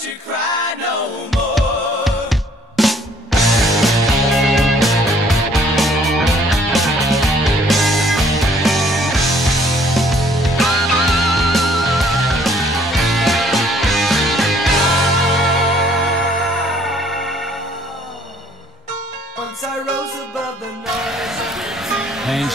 Don't you cry no more.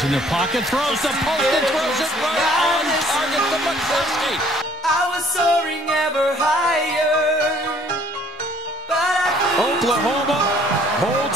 In the pocket, throws the post, and throws it right on target to McCluskey.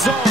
Holds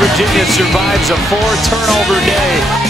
Virginia survives a four turnover day.